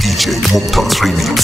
DJ Momtaz Remix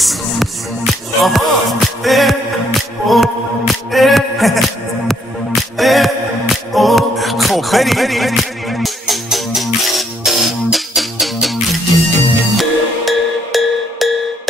Khoberi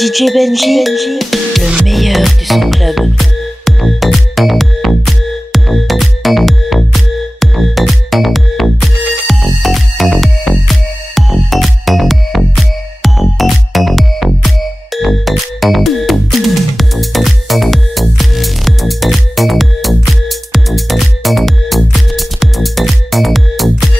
DJ Benji, Benji.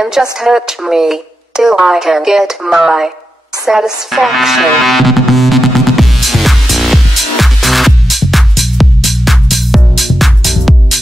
Then just hurt me, till I can get my satisfaction.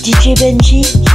DJ Benji,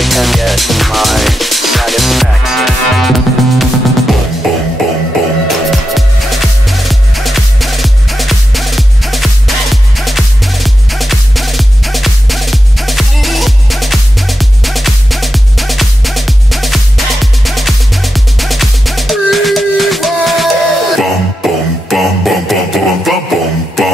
I can get my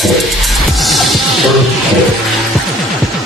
Chemical earthquake.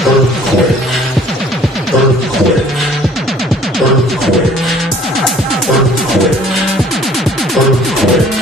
Earthquake. Earthquake. Earthquake. Earthquake. Earthquake.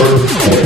Earthquake.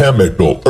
chemical earthquake.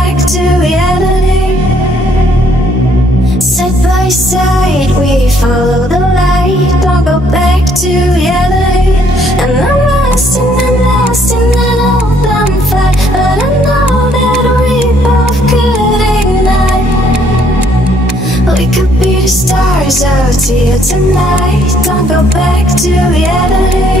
go back to reality.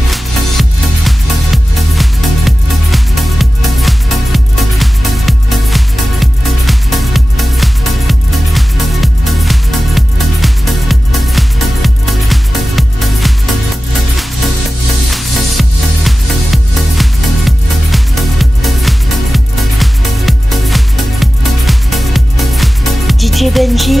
Benji,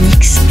mix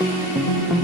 Música